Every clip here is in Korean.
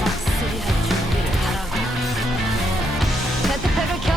싹쓸이할 준비를 하라고. 제트팩을 켜.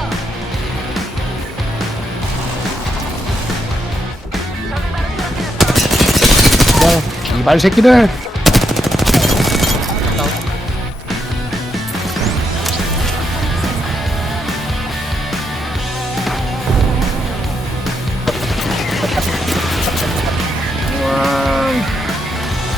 이발 새끼들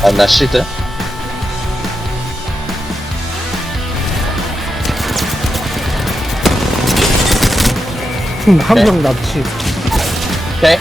아, 나 실드? 한 명 납치 오케이.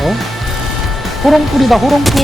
어? 호롱불이다 호롱불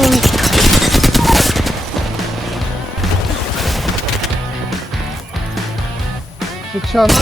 좋지 않아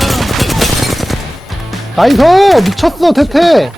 나이스 미쳤어 태태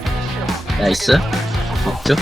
나이스. 없죠?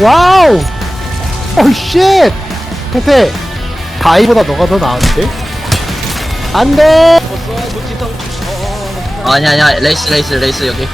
와우 오 쉣 태태 다이보다 너가 더 나은데? 안돼 어, 아니, 아니야. 레이스, 레이스, 레이스, 여기.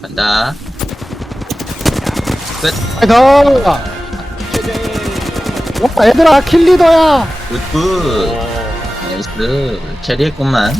간다. 끝. 나이스 와 얘들아 킬리더야 굿, 굿. 나이스. 캐리했구만.